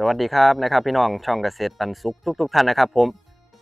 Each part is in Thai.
สวัสดีครับนะครับพี่น้องช่องเกษตรปันสุขทุกๆท่านนะครับผม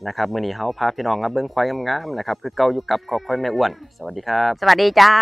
นะครับมื้อนี้เฮาพาพี่น้องมาเบิ่งควายงามๆนะครับคือเก่าอยู่กับคอกควายแม่อ้วน สวัสดีครับสวัสดีจ้า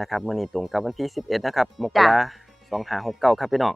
นะครับมื้อนี้ตรงกับวันที่ 11 นะครับมกจ้ะราคม2569ครับพี่น้อง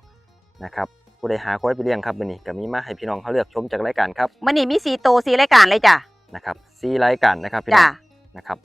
นะครับผู้ใดหาควายไปเลี้ยงครับมื้อนี้ก็มีมาให้พี่น้องเขาเลือกชมจากรายการครับเมื่อนี้มีสีโตวสีรายการเลยจ้ะนะครับสี่รายการนะครับพี่น้จ้าองนะครับ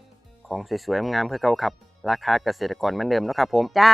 ของสวยๆงามๆคือเก่าครับราคาเกษตรกรเหมือนเดิมเนาะครับผมจ้า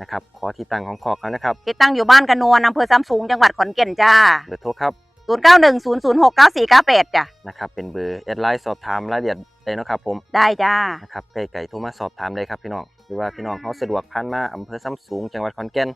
นะครับขอที่ตั้งของคอกเขานะครับที่ตั้งอยู่บ้านกระนวลอำเภอซ้ำสูงจังหวัดขอนแก่นจ้าเบอร์โทรครับ0 9 1 0 0 6 9 4 9 8จ้ะนะครับเป็นเบอร์แอดไลน์สอบถามรายละเอียดได้เนาะครับผมได้จ้านะครับไก่ไก่โทรมาสอบถามได้ครับพี่น้องหรือว่าพี่น้องเขาสะดวกผ่านมาอำเภอซ้ำสูงจังหวัดขอนแก่น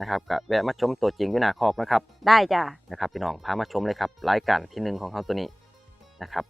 นะครับก็แวะมาชมตัวจริงอยู่หน้าคอกนะครับได้จ้านะครับพี่น้องพามาชมเลยครับรายการที่หนึ่งของเขาตัวนี้นะครับ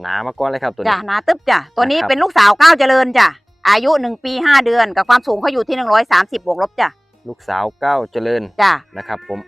หนามาก่อนเลยครับตัวจ้านี้หนาตึ๊บจ้ะตัวนี้นะครับเป็นลูกสาวก้าวเจริญจ้ะ อายุ1ปี5เดือน กับความสูงเขาอยู่ที่130บวกลบจ้ะลูกสาวเก้าวเจริญจ้านะครับ ผม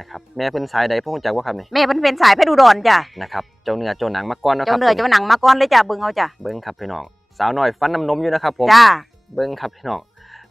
นะครับแม่เป็นสายใดพวกจักว่าครับนี่แม่เป็นเป็นสายเพชรอุดรจ้ะนะครับเจ้าเนื้อเจ้าหนังมาก่อนเนาะคเจ้ารับเนื้อตัวเจ้าหนังมาก้อนเลยจ้ะเบิ่งเอาจ้ะเบิ้งครับพี่น้อง สาวน้อยฟันน้ำนมอยู่นะครับผมจ้าเบิ้งครับพี่น้อง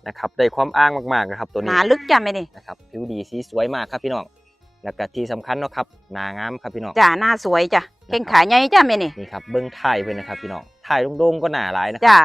นะครับได้ความอ้างมากๆนะครับตัวหนี้ นาลึกจ้ะแม่นี่นะครับผิวดีสีสวยมากครับพี่น้อง แล้วก็ที่สำคัญเนาะครับหนางามครับพี่น้อง จ้าหน้าสวยจ้ะเข่งขาใหญ่จ้ะแม่นี่นี่ครับเบิ้งถ่ายเพื่อนนะครับพี่น้องถ่ายโด่งๆก็หนาหลายนะครัจ้า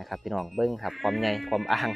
นะครับพี่น้องเบิ้งครับความใหญ่ความอ้าง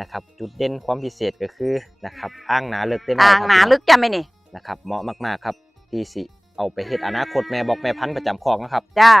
นะครับ จุดเด่นความพิเศษก็คือนะครับอ้างหนาเลิกได้ไหมอ่างครับหนาพี่องลึกจ้ะแม่นี่นะครับเหมาะมากๆครับที่สิเอาไปเฮ็ดอนาคตแม่บอกแม่พันธุ์ประจำคอกนะครับจ้า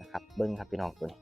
นะครับเบิ้งครับพี่น้องตัวนี้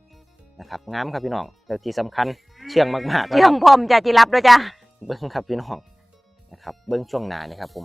นะครับงามครับพี่น้องแล้วที่สำคัญเชื่องมากๆนะเชื่คอรังบพร้อมจ้ะจิรับด้วยจ้ะเบิ้งครับพี่น้องนะครับเบิ้งช่วงหน้านี่ครับผม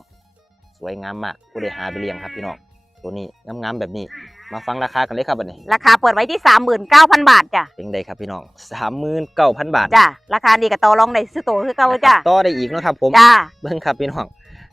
สวยงามมากผู้ใดหาไปเลี้ยงครับพี่น้อง ตัวนี้งามๆแบบนี้ มาฟังราคากันเลยครับบัดนี้ ราคาเปิดไว้ที่ 39,000 บาทจ้ะเป็นไดครับพี่น้องสามหมื่นเก้าพันบาทจ้ะราคาดีกับต่อรองในซื้อตัวคือเก่าจ้ะต่อได้อีกเนาะครับผมจ้าเบิ้งครับพี่น้อง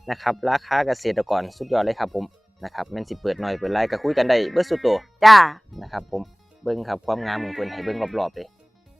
นะครับราคาเกษตรกรสุดยอดเลยครับผมนะครับแม่นสิเปิดหน่อยเปิดไลน์ก็คุยกันได้เบิ้สุดโตวจ้านะครับผมเบิ้งครับความงามของเพิ่นให้เบิ้งรอบๆเลย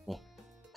นี่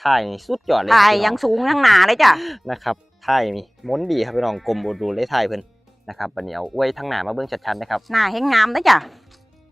ท่ายนี่สุดยอดเลยถ่ายครับพี่น้ยังสูงยังหนาเลยจ้ะนะครับท่ายนี่ม้วนดีครับพี่น้องกลมโบดูเลยท่ายเพิ่น นะครับบัดนี้เอาไว้ทั้งหน้ามาเบิ้งชัดๆนะครับหน้าแห้งงามนะจ้ะ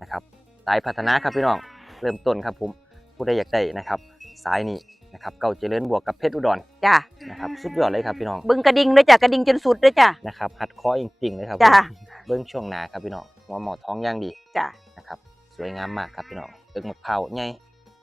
นะครับสายพัฒนาครับพี่น้องเริ่มต้นครับผมผู้ใดอยากได้นะครับ สายนี้นะครับเก่าเจริญบวกกับเพชรอุดรจ้ะนะครับสุดยอดเลยครับพี่น้องบึงกระดิ่งเลยจ้ะกระดิ่งจนสุดเลยจ้ะนะครับหัดคอจริงๆเลยครับจ้ะผมเบิ้งช่วงหน้าครับพี่น้องหัวหมอท้องย่างดีจ้ะนะครับสวยงามมากครับพี่น้องเอิงมะพร้าวใหญ่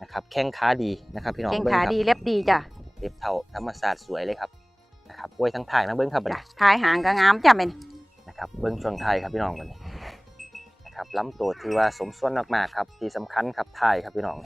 นะครับแข้งขาดีนะครับพี่น้องเก่งเบิ้งขาครับดีเล็บดีจ้ะเล็บเท่าธรรมศาสตร์สวยเลยครับนะครับไว้ทั้งถ่ายมาเบิ้งครับบัดจ้ะนี้ท้ายหางก็งามจ้ะแม่นนะ ครับเบิ้งช่วงท้ายครับพี่น้องบัดนี้นะครับลำตัวถือว่าสมส่วนมากๆครับที่สำคัญครับท้ายครับพี่น้อง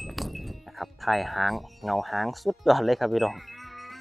นะครับท้ายหางเงาหางสุดยอดเลยครับพี่น้อง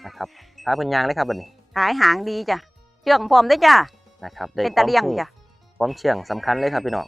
นะครับพาเพิ่นยางเลยครับบัดนี้ท้ายหางดีจ้ะเชื่องพร้อมด้วยจ้ะนะครับได้เป็นตะเลียงความรู้จ้ะความเชื่องสำคัญเลยครับพี่น้อง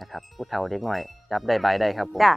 นะครับผู้เฒ่าเด็กหน่อย จับได้ใบได้ครับผมจ้ะ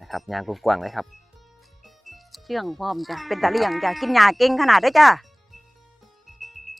นะครับยางกว้างๆเลยครับเชื่องพร้อมจ้ะเป็นตะเลียงจ้ะกินหญ้าเก่งขนาดด้วยจ้ะ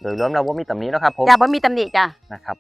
โดยรวมเราว่ามีตำหนี้นาะครับผมจ้ะบ่มีตำหนิจ้ะนะครับ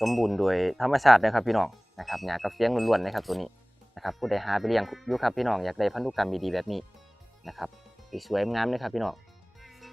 สมบูรณ์โดยธรรมชาตินะครับพี่น้องนะครับหญ้ากับเฟียงล้วนๆนะครับตัวนี้นะครับผู้ใดหาไปเลี้ยงอยู่ครับพี่น้องอยากได้พันธุกรรมดีๆแบบนี้นะครับสวยๆงามเลยครับพี่น้อง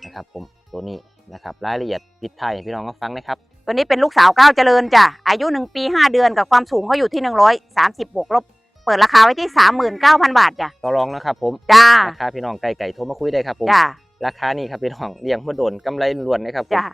นะครับ ผมตัวนี้นะครับรายละเอียดปิดท้ายให้พี่น้องก็ฟังนะครับ ตัวนี้เป็นลูกสาวก้าวเจริญจ้ะอายุ 1 ปี 5 เดือนกับความสูงเขาอยู่ที่ 130 บวกลบ เปิดราคาไว้ที่ 39,000 บาทจ้ะต่อรองนะครับผมจ้าราคาพี่น้องไก่ไก่โทรมาคุยได้ครับผมจ้า ราคานี่ครับพี่น้องเลี้ยงเพื่อโดนกำไรล้วนๆนะครับผมจ้า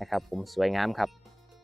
นะครับ ผมสวยงามครับ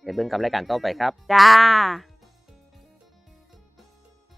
ไปเบิ่งกับรายการต่อไปครับ จ้า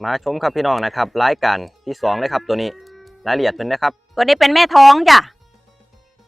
มาชมครับพี่น้องนะครับรายการที่สองเลยครับตัวนี้รายละเอียดเป็นนะครับตัวนี้เป็นแม่ท้องจ้ะ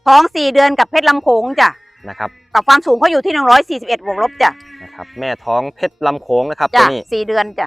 ท้องสี่เดือนกับเพชรลำโขงจ้ะนะครับกับความสูงเขาอยู่ที่141บวกลบจ้ะนะครับ แม่ท้องเพชรลำโขงนะครับ ตัจ้ะวนี้สี่เดือนจ้ะ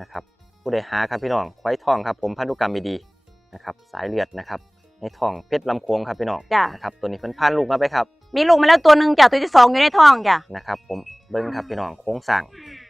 นะครับ ผู้ใดหาครับพี่น้องควายทองครับ ผมพันธุกรรมดีๆนะครับ สายเลือดนะครับ ในท้องเพชรลำโขงครับพี่น้องจ้ะ นะครับตัวนี้เพิ่นพันลูกมาไปครับมีลูกมาแล้วตัวหนึ่งจ้ะตัวที่สองอยู่ในท้องจ้ะ นะครับ ผมเบิ้งครับพี่น้องโค้งสร้าง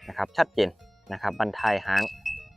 นะครับชัดเจนนะครับบันทายหาง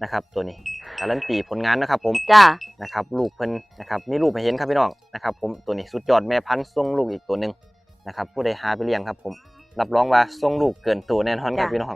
นะครับ ตัวนี้การันตีผลงานนะครับผมจ้ะ นะครับลูกเพิ่นนะครับมีลูกให้เห็นครับพี่น้องนะครับ ผมตัวนี้สุดยอดแม่พันธุ์ส่งลูกอีกตัวหนึ่งนะครับผู้ใดหาไปเลี้ยงครับผมรับรองว่าส่งลูกเกินตัวแน่นอนครับพี่น้อง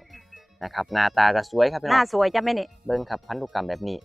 นะครับหน้าตาก็สวยครับพี่หน้น้าอง สวยจ้ะแม่นี่ เบิ้งครับพันธุกรรมแบบนี้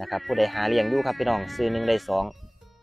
นะครับผู้ใดหาเลี้ยงอยู่ครับพี่น้องซื้อหนึ่งได้สอง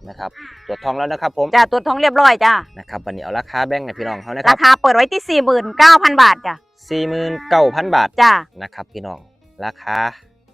นะครับตรวจทองแล้วนะครับผมจ้ะตัวท้องเรียบร้อยจ้ะนะครับวันนี้เอาราคาแบ่งให้พี่น้องเขานะครารับคาเปิดไว้ที่ 49,000 บาทจ้ะสี่หมื่นเก้าพันบาทจ้ะนะครับพี่น้องราคา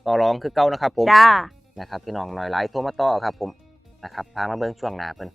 ต่อรองคือเก้านะครับผมจ้านะครับพี่น้องหน่อยหลายโทรมาต่อครับผมนะครับพามาเบิ้งช่วงหน้าเพิ่น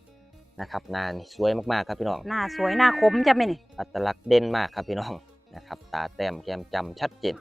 นะครับหนานี่สวยมากๆครับพี่น้องหน้าสวยหน้าคมจ้ะแม่นี่อัตลักษณ์เด่นมากครับพี่น้องนะครับตาแต้มแก้มจำชัดเจน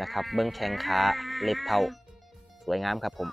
นะครับเบิ้งแข้งขาเล็บเท่าสวยงามครับผม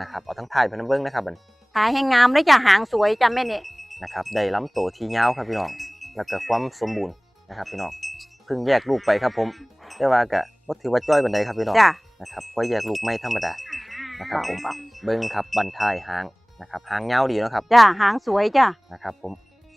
นะครับเอาทั้งถ่ายเพนำเบิ้งนะครับบัด ขายให้งามเลยจ้ะหางสวยจ้ะแม่นี่นะครับได้ล้ำโตที่ยาวครับพี่น้องแล้วก็ความสมบูรณ์นะครับพี่น้องเพิ่งแยกลูกไปครับผมแต่ว่าก็บ่ถือว่าจ้อยบันไดครับพี่น้องจ้ะนะครับเพราะแยกลูกไม่ธรรมดานะครับผมเบาเบิ้งครับบันทายหางนะครับหางยาวดีเนาะครับๆจ้ะหางสวยจ้ะนะครับผม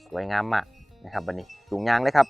สวยงามมากนะครับบัดนี้จูงยางเลยครับ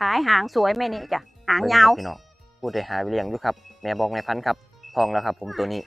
ขายหางสวยแม่นี่จ้ะหางเบิ่ยาวครับพี่น้องผู้ได้หาไปเลี้ยงอยู่ครับแม่บอกแม่พันธุ์ครับทองแล้วครับ ผมตัวนี้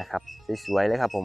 นะครับสวยๆเลยครับผม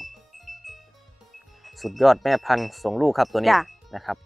สุดยอดแม่พันธุ์ส่งลูกครับตัวนี้จ้ะ นะครับ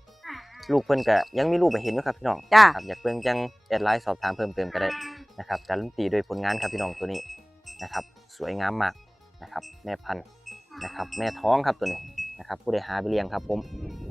ลูกเพิ่นก็ยังมีลูกไปเห็นอยู่ครับพี่น้องจ้ะ ครับอยากเพิ่งจังแอดไลน์สอบถามเพิ่มเติมก็ได้นะครับการันตีโดยผลงานครับพี่น้องตัวนี้นะครับ สวยงามมากนะครับ แม่พันธุ์นะครับ แม่ท้องครับตัวนี้นะครับ ผู้ได้หาไปเลี้ยงครับผม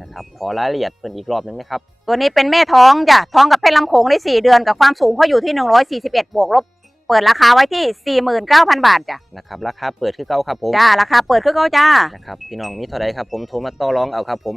นะครับ ขอรายละเอียดเพิ่นอีกรอบหนึงนะครับตัวนี้เป็นแม่ท้องจ้ะท้องกับเพชรลำโขงได้สี่เดือนกับความสูงเขาอยู่ที่หนึ่งร้อยสี่สิบเอ็ดบวกลบ เปิดราคาไว้ที่สี่หมื่นเก้าพันบาทจ้ะนะครับราคาเปิดคือเก่าครับผมจ้าราคาเปิดคือเขาจ้านะครับพี่น้องมีเท่าไรครับผมโทรมาต่อรองเอาครับผม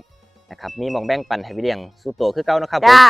นะครับมีหมองแบ่งปันให้ไปเลี้ยงสู้ตัวคือเก่านะครับผมจ้า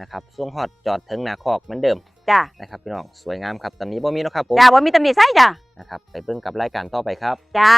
นะครับช่วงฮอดจอดถึงหนาคอกเหมือนเดิมจ้านะครับพี่น้องสวยงามครับตำนี้บ่มีเนาะครับผมจ้าว่ามีตำหนิไส้จ้ะนะครับไปเบิ่งกับรายการต่อไปครับจ้า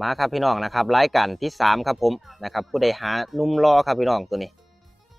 มาครับพี่น้องนะครับรายการที่สามครับผมนะครับผู้ใดหานุ่มรอครับพี่น้องตัวนี้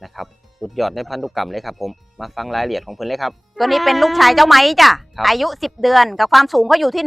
นะครับ สุดยอดในพันธุกรรมเลยครับผมมาฟังรายละเอียดของเพิ่นเลยครับ ตัวนี้เป็นลูกชายเจ้าไหมจ้ะครับ อายุ 10 เดือนกับความสูงเขาอยู่ที่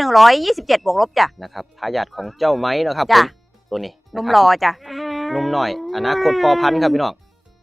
127 บวกลบจ้ะ นะครับทายาทของเจ้าไม้เนาะครับผจ้ะ มตัวนี้ะครับนุ่มรอจ้ะนุ่มหน่อย อนาคตพอพันธุ์ครับพี่น้อง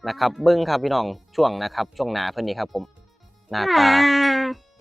นะครับเบิ้งครับพี่น้องช่วงนะครับ ช่วงหนาเพิ่นนี่ครับผมหน้าตา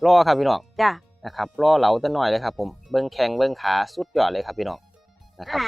ล่อครับพี่น้อง จ้ะ นะครับล่อเหลาแตะหน่อยเลยครับผมเบิ้งแข้งเบิ้งขาสุดยอดเลยครับพี่น้องนะครับ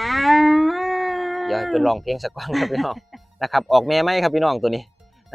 เดี๋ยวให้เพิ่นร้องเพลงสักก่อนครับพี่น้องนะครับออกแม่ไหมครับพี่น้องตัวนี้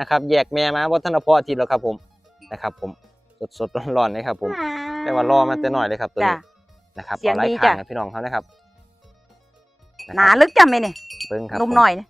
นะครับแยกแม่มาบ่ทันได้พออาทิตย์แล้วครับผมนะครับ ผมสดๆร้อนๆเลยครับ ผมแต่ว่ารอมาแต่น้อยเลยครับตัวจ้ะนี้นะครับเสียงอาไล่ดีทาจ้ะงให้พี่น้องเขานะครับะหครับนาลึกจ้ะไม่เนี่ยเบิ้งครับนุ่มผหน่อยนะ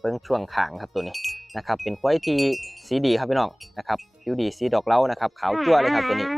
เบิ้งช่วงขางครับตัวนี้นะครับ เป็นควายที่สีดีครับพี่น้องนะครับผิวดีสีดอกเหล้านะครับ ขาวจั่วเลยครับตัวนี้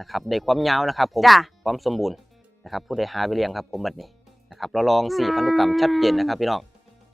นะครับได้ความยาวนะครับ ผมจ้ะความสมบูรณ์นะครับ ผู้ใดหาไปเลี้ยงครับ ผมแบบนี้นะครับเราลองสี่พันธุกรรมชัดเจนนะครับพี่น้อง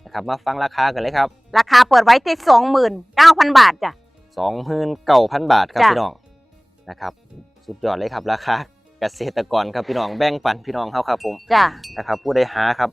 นะครับมาฟังราคากันเลยครับ ราคาเปิดไว้ที่29,000บาทจ้ะสองหมื่นเก้าพันบาทครับจ้ะพี่น้องนะครับ สุดยอดเลยครับ ราคาเกษตรกรครับพี่น้องแบ่งปันพี่น้องเขาครับผมจ้ะนะครับผู้ใดหาครับ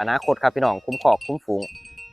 อนาคตครับพี่น้องคุ้มครอบคุ้มฝูง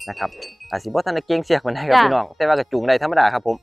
นะครับอาจสิบ่ทันได้เก่งเสียกมันได้ครับพี่น้อง แต่ว่าก็จูงได้ธรรมดาครับผม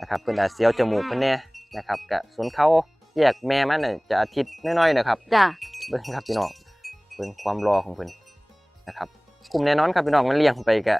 นะครับเพิ่นอาจเสียวจมูกเพิ่นแน่นะครับก็ส่วนเขาแยกแม่มันน่ะจะอาทิตย์น้อยๆนะครับจ้ะเบิ่งครับพี่น้องเบิ่งความรอของเพิ่นนะครับ คุ้มแน่นอนครับพี่น้องมันเลี้ยงไปก็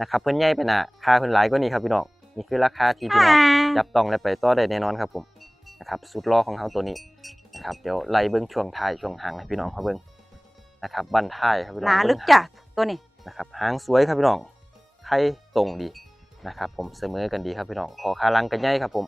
นะครับเพิ่นใหญ่ไปหน่ะค่าเพิ่นหลายกว่านี้ครับพี่น้องนี่คือราคาที่พี่น้องจับต้องและไปต่อได้แน่นอนครับผมนะครับสุดรอของเขาตัวนี้นะครับเดี๋ยวไล่เบิ่งช่วงท้ายช่วงหางให้พี่น้องเขาเบิ่งนะครับบั้นท้ายครับพี่หน้องนาเบิ่งลึกจ้ะตัวนี้นะครับหางสวยครับพี่น้องไข่ตรงดีนะครับ ผมเสมอกันดีครับพี่น้องคอขาลังกันใหญ่ครับผม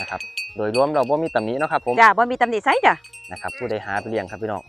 นะครับโดยรวมเราบ่มีตำหนิเนาะครับผมจ้ะว่ามีตำหนิไส้จ้ะนะครับผู้ใดหาไปเลี้ยงครับพี่น้อง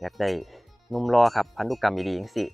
อยากได้นุ่มรอครับพันธุกรรมดีๆจังซี่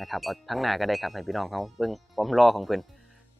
นะครับเอาทั้งหน้าก็ได้ครับให้พี่น้องเขาเบิ่งความรอของเพิ่น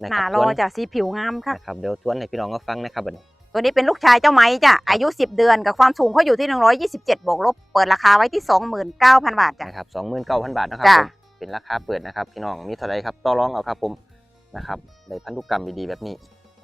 นะหคนารับรอทวนจ้ะสีผิวงามค่ะ นะครับเดี๋ยวทวนให้พี่น้องเขาฟังนะครับบัดนี้ตัวนี้เป็นลูกชายเจ้าไหมจ้ะอายุ 10 เดือนกับความสูงเขาอยู่ที่ 127บวกลบเปิดราคาไว้ที่ 29,000 บาทจ้ะ นะครับ29,000 บาทนะครับจ้ะ ผมเป็นราคาเปิดนะครับ พี่น้องมีเท่าไหรครับต่อรองเอาครับผมนะครับได้พันธุกรรมดีๆแบบนี้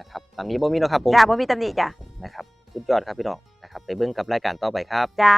นะครับตามนี้บ่มีเนาะครับผมจ้ะว่ามีตำหนิจ้ะนะครับสุดยอดครับพี่น้องนะครับไปเบิ่งกับรายการต่อไปครับ จ้า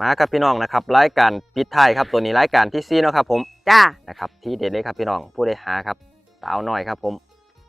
มาครับพี่น้องนะครับรายการปิดท้ายครับตัวนี้รายการที่ซีเนาะครับผมจ้านะครับที่เด็ดเลยครับพี่น้องผู้ใดหาครับสาวน้อยครับผม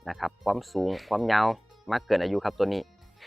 นะครับความสูงความยาวมากเกินอายุครับตัวนี้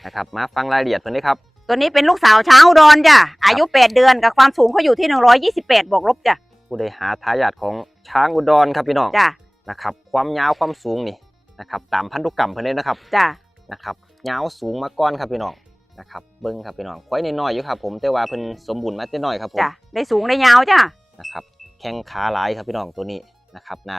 นะครับมาฟังรายละเอียดเพิ่นเลยครับตัวนี้เป็นลูกสาวช้างอุดรจ้ะอายุ 8 เดือนกับความสูงเขาอยู่ที่ 128 บวกลบจ้ะผู้ใดหาทายาทของช้างอุดรครับพี่น้องจ้านะครับความยาวความสูงนี่นะครับตามพันธุกรรมเพิ่นเลยนะครับจ้านะครับยาวสูงมาก่อนครับพี่น้อง นะครับเบิ่งครับพี่น้องควายน้อยๆอยู่ครับผมแต่ว่าเพิ่นสมบูรณ์มาแต่น้อยครับผมจ้าได้สูงได้ยาวจ้านะครับแข้งขาหลายครับพี่น้องตัวนี้นะครับหน้า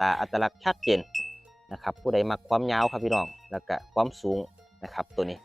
ตาอัตลักษณ์ชัดเจนนะครับผู้ใดมักความยาวครับพี่น้องแล้วก็ความสูงนะครับตัวนี้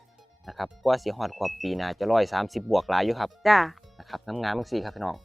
นะครับกว่าสีหอดขวบปีหนาจะร้อยสามสิบบวกหลายอยู่ครับจ้านะครับน้ำงามมากสี่ครับพี่น้อง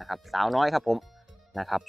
นะครับสาวน้อยครับผมนะครับ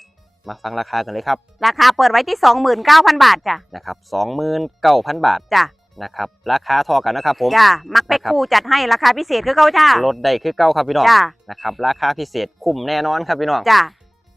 มาฟังราคากันเลยครับ ราคาเปิดไว้ที่ 29,000 บาทจ้ะนะครับสองหมื่นเก้าพันบาทจ้า นะครับ ราคาเทอกันนะครับผมจ้ามักเป็กนะครับคู่จัดให้ราคาพิเศษคือเขาจ้าลดได้คือเก้าครับพี่น้องจ้านะครับราคาพิเศษคุ้มแน่นอนครับพี่น้องจ้า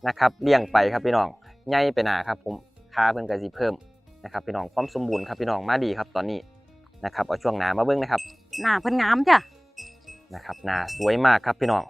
นะครับเลี้ยงไปครับพี่น้องใหญ่ไปหนาครับผมค่าเพิ่นก็สิเพิ่มนะครับพี่น้องความสมบูรณ์ครับพี่น้องมาดีครับตอนนี้นะครับเอาช่วงหนามาเบิ้งนะครับหน้าเพิ่นงามจ้านะครับหนาสวยมากครับพี่น้อง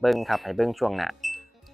เบิ้งครับให้เบิ้งช่วงหนา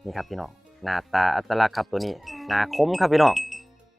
นี่ครับพี่น้องหน้าตาอัตลักษณ์ครับตัวนี้หนาคมครับพี่น้อง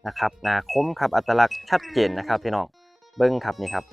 นะครับหนาคมครับอัตลักษณ์ชัดเจนนะครับพี่น้อง เบิ้งครับนี่ครับ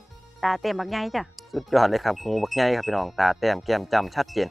ตาเต็มบักใหญ่จ้าสุดยอดเลยครับหูบักใหญ่ครับพี่น้องตาแต้มแก้มจำชัดเจน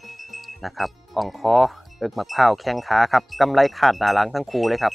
นะครับอ่องคอเอิกมักข้าวแข้งขาครับกำไรขาดหนาหลังทั้งคู่เลยครับ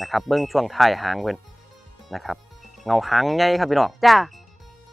นะครับเบิ้งช่วงท้ายหางเพิ่นนะครับ เงาหางใหญ่ครับพี่น้องจ้า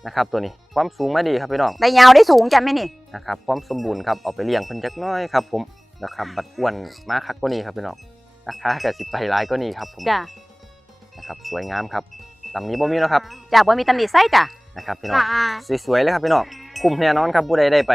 นะครับ ตัวนี้ความสูงมาดีครับพี่น้องได้ยาวได้สูงจ้ะแม่นี่นะครับความสมบูรณ์ครับเอาไปเลี้ยงเพิ่นจักหน้อยครับผมนะครับบัดอ้วนมาคักกว่านี้ครับพี่น้องราคาก็สิไปหลายกว่านี้ครับผมจ้านะครับสวยงามครับตำนี้บ่มีแล้วครับจ้าบ่มีตำหนิไส้จ้านะครับพี่น้องสวยๆเลยครับพี่น้องคุ้มแน่นอนครับผู้ใดได้ไป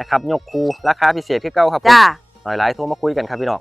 นะครับยกคูราคาพิเศษคือเก่าครับผมจ้าหน่อยหลายโทรมาคุยกันครับพี่น้อง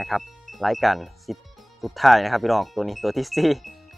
นะครับรายการสิบสุดท้ายนะครับพี่น้องตัวนี้ตัวที่สี่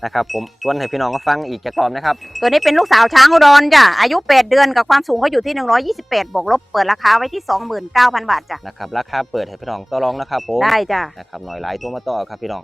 นะครับผมชวนให้พี่น้องมาฟังอีกจะกรอบนะครับ ตัวนี้เป็นลูกสาวช้างอุดรจ้ะอายุ 8 เดือนกับความสูงเขาอยู่ที่ 128 บวกลบเปิดราคาไว้ที่ 29,000 บาทจ้ะนะครับราคาเปิดให้พี่น้องต่อรองนะครับผมได้จ้ะนะครับหน่อยหลายโทรมาต่อครับพี่น้อง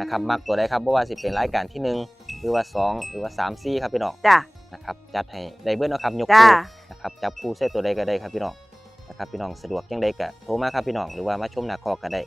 นะครับมักตัวใดครับเพราะว่าสิเป็นรายการที่หนึ่งห รือว่าสองหรือว่าสามสี่ครับพี่น้องจ้ะ นะครับจัดให้ได้เบิ้ลนาะครับยกจ้า คู่นะครับจับคู่เส้ตัวใดก็ได้ครับพี่น้องนะครับพี่น้องสะดวกยังใดก็โทรมาครับพี่น้องหรือว่ามาชมหน้าคอกก็ได้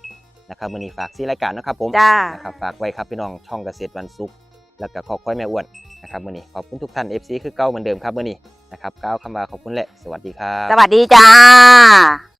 นะครับมื้อนี้ฝากซีรายการนะครับผม จ้า นะครับฝากไว้ครับพี่น้องช่องเกษตรวันศุกร์แล้วก็ขอบค่อยแม่อ้วนนะครับมื้อนี้ขอบคุณทุกท่าน FC คือเก่าเหมือนเดิมครับมื้อนี้นะครับก้าวคำว่าขอบคุณและสวัสดีครับ สวัสดีจ้า